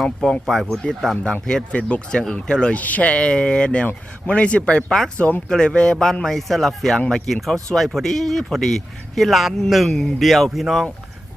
น้องปองป่ายผู้ที่ตามดังเพจ Facebook เสียงอึ่งเที่ยวเลยแชร์แนวเมื่อนี้สิไปปากสมก็เลยแวะบ้านใหม่สลับเฟียงมากินข้าวสวยพอดีพอดี ที่ร้านหนึ่งเดียวพี่น้อง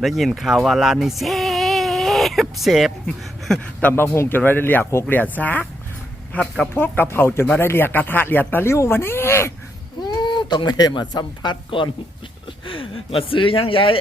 ได้ยินข่าวว่าร้านนี้เซฟเซฟตำบักฮงจนว่าได้เรียกหกเรียกซักผัดกระเพาะกระเพราจนว่าได้เรียกกระทะเรียกตะลิ้ววันนี้ต้องเวมาสัมผัสก่อน มาซื้อยังยาย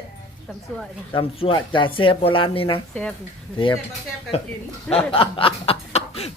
ตำซั่วนี่ตำซัวจ่าเซฟโบราณนี่นะแซ่บเซฟ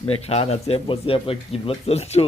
แม่ค้านะเซฟบ่เซฟก็กินวัดส้นสู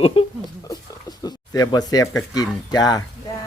เซฟบ่เซฟก็กินจ้าจ้า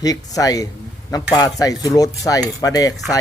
พริกใส่ น้ำปลาใส่สุรสใส่ปลาแดกใส่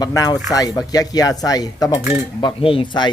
บักนาวใส่บักเขียเขียใส่ตะบักหุงบักหุงใส่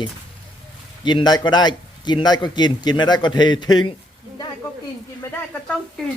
กินได้ก็ได้ กินได้ก็กิน กินไม่ได้ก็เททิ้ง กินได้ก็กินกินไม่ได้ก็ต้องกิน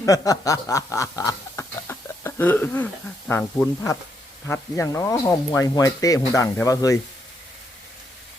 ทางคุณพัด พัดอหย่างเนาะหอมหวยหวยเต้หูดังแต่ว่าเคย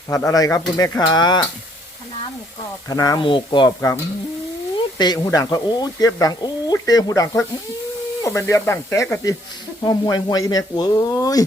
ผัดอะไรครับคุณแม่ค้าคณะหมูกรอบคณะหมูกรอบครับอื้อเตะหูดังค่อยโอ้เจ็บดังโอ้เตะหูดังค่อยอื้อว่ามันเรียบดังแตกกะติหอมหวยหวยอีแม่กูเอ้ย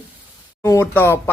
นูต่อไป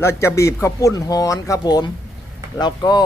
เราจะบีบข้าวปุ้นฮอนครับผม แล้วก็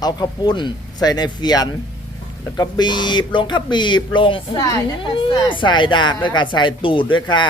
เอาข้าวปุ้นใส่ในเฟียน แล้วก็บีบลงครับบีบลงใส่นะคะใส่ใส่ดากด้วยค่ะใส่ตูดด้วยค่ะ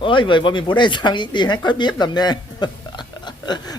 โอ้ยเว้ยว่ามีผู้ได้สั่งอีกทีให้ค่อยบีบลำเนี่ย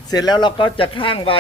เสร็จแล้วเราก็จะข้างไว้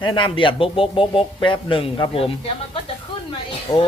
ให้น้ำเดือดบกบกบกบกแป๊บหนึ่งครับผม เดี๋ยวมันก็จะขึ้นมาเองโอ้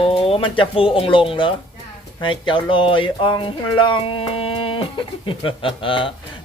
มันจะฟูองค์ลงเหรอ จ้าให้เจ้าลอยอ่องลอง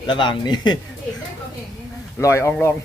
ระหว่างนี้ เองได้ก็เองนี่นะลอยอ่องลอง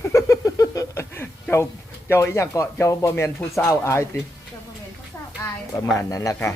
เจ้า เจ้าอีหยังเกาะเจ้าบ่แมนผู้เศร้าอายติจะมาเห็นเขาเศร้าอายประมาณนั้นแหละค่ะ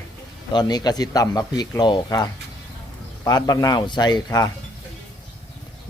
ตอนนี้ก็สิต่ำมักพริกโลค่ะ ปาดบักนาวใส่ค่ะ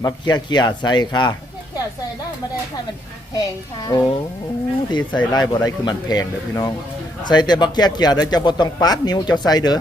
มักเคี่ยเคี่ยๆใส่ค่ะไม่ใช่แค่ใส่ได้มาได้ค่ะมันแพงค่ะโอ้ที่ใส่ไล่บ่ได้คือมันแพงเด้อพี่น้อง ใส่แต่บักเคี่ยเคี่ยๆเด้อเจ้าบ่ต้องปาดนิ้วเจ้าใส่เด้อ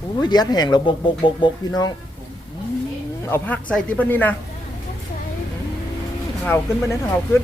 โอ้ยเดียดแห้งแล้วบกบกบกบกพี่น้องอืมเอาผักใส่ที่ปะนี่นะ เท้าขึ้นมาเนี่ยเท้าขึ้น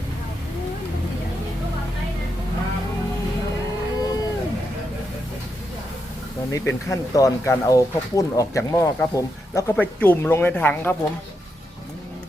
ตอนนี้เป็นขั้นตอนการเอาข้าวปุ้นออกจากหม้อครับผม แล้วก็ไปจุ่มลงในถังครับผม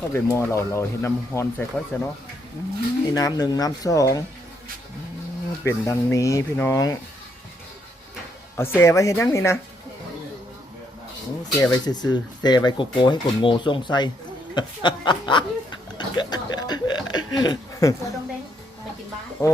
ก็เป็นหม้อเราเราเห็นน้ำฮอนใส่ค่อยจะเนาะอืมนี่น้ำหนึ่งน้ำสองเป็นดังนี้พี่น้อง เอาเซไว้เห็นยังนี่นะเซไว้ซื่อๆเซไว้โกโก้ให้คนโง่ส่งไส้ ตัวดงแดงไปกินบ้านโอ้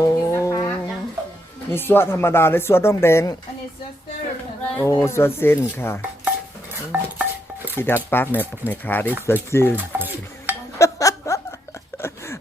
มีสวดธรรมดาและสวดด้อมแดง อันนี้เสื้อเสื้อโอ้สวดเส้นค่ะสีดัดปากแม่ปักแม่ขาได้สวดเส้น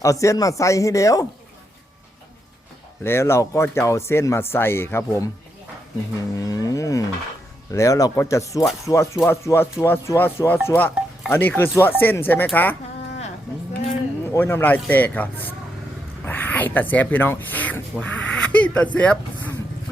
เอาเส้นมาใส่ให้เดียว แล้วเราก็จะเอาเส้นมาใส่ครับผมอื้อหือแล้วเราก็จะสวดสวดสวดสวดสวดสวดสวดสวดอันนี้คือสวดเส้นใช่ไหมคะค่ะ โอ้ยน้ำลายแตกค่ะว้ายตาแซบพี่น้องว้ายตาแซบ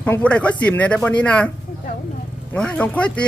ของผู้ใดค่อยสิมเนี่ยได้บนนี้นะเจ้าเนาะว้ายของค่อยตี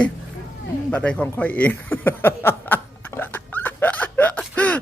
บัดใดของค่อยเอง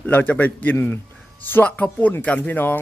เราจะไปกินสวะข้าวปุ้นกันพี่น้อง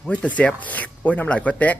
โอ้ยตาแซบโอ้ยน้ำลายก็แตก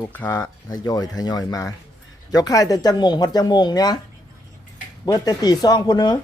ลูกค้าทยอยทยอยมา เจ้าค่ายแต่จังมงฮอดจังมงเนี่ยเบิดแต่ตีซองพุ่นเนอะ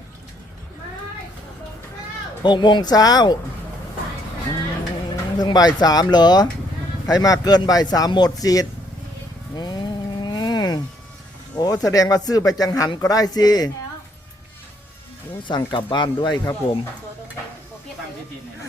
หกโมงเช้าอืมถึงบ่ายสามเหรอ ใครมาเกินบ่ายสามหมดสิทธิ์อืมโอ้แสดงว่าซื้อไปจังหันก็ได้สิโอ้สั่งกลับบ้านด้วยครับผม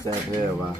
แซ่บเลยว่ะ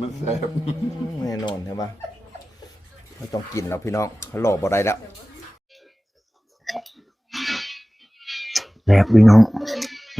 มันแซ่บอืมแน่นอนใช่ปะ ไม่ต้องกินแล้วพี่น้องเขาหลอบ่ได้แล้วแซ่บพี่น้อง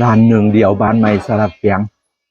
ร้านหนึ่งเดียวบ้านใหม่สลับเปียง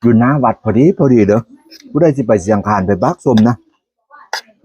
อยู่หน้าวัดพอดีพอดีเด้อผู้ใดสิไปเสียงคานไปบักสมนะ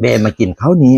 เบมากินข้าวนี้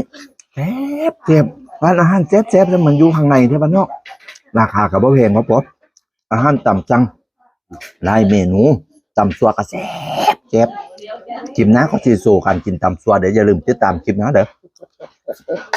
แซ่บเจ็บร้านอาหารแซ่บแซ่บแล้วมันอยู่ข้างในที่บ้านนอก ราคากับบ่แพงครับผมอาหารต่ำจังหลายเมนูตำซัวก็แซ่บแซ่บคลิปหน้าก็สิสู่กันกินตำซัวเดี๋ยวอย่าลืมติดตามคลิปหน้าเด้อ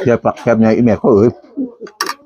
เดี๋ยวแคบในอีเมลเขาเอ้ย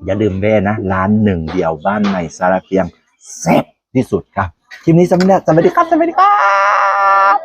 อย่าลืมแว่นะ ร้านหนึ่งเดียวบ้านในสารเพียงแซ่บที่สุดครับคลิปนี้สำเร็จสวัสดีครับสวัสดีครับ